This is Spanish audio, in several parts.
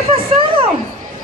¿Qué pasó?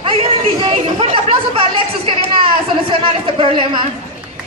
Ahí viene el DJ. Un fuerte aplauso para Alexis que viene a solucionar este problema.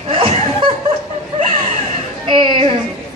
eh,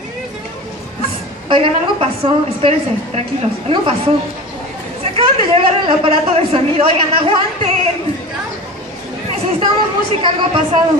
oigan, algo pasó. Espérense, tranquilos. Algo pasó. Se acaban de llegar el aparato de sonido. Oigan, aguanten. Necesitamos música, algo ha pasado.